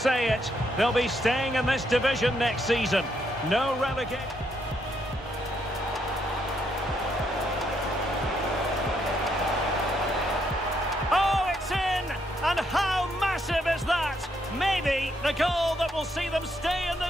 say it. They'll be staying in this division next season. No relegation. Oh, it's in! And how massive is that? Maybe the goal that will see them stay in the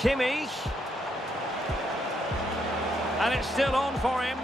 Kimmich. And it's still on for him.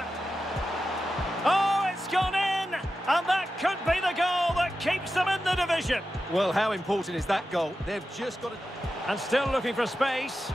Oh, it's gone in! And that could be the goal that keeps them in the division. Well, how important is that goal? They've just got to... And still looking for space.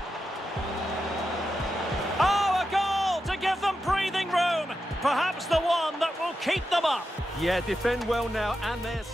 Oh, a goal to give them breathing room. Perhaps the one that will keep them up. Yeah, defend well now, and there's...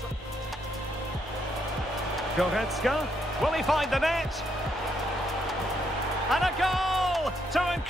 Goretzka. Will he find the net?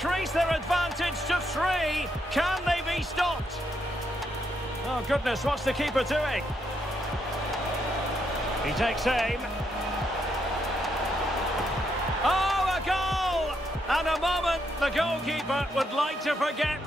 Increase their advantage to three. Can they be stopped? Oh, goodness, what's the keeper doing? He takes aim. Oh, a goal! And a moment the goalkeeper would like to forget.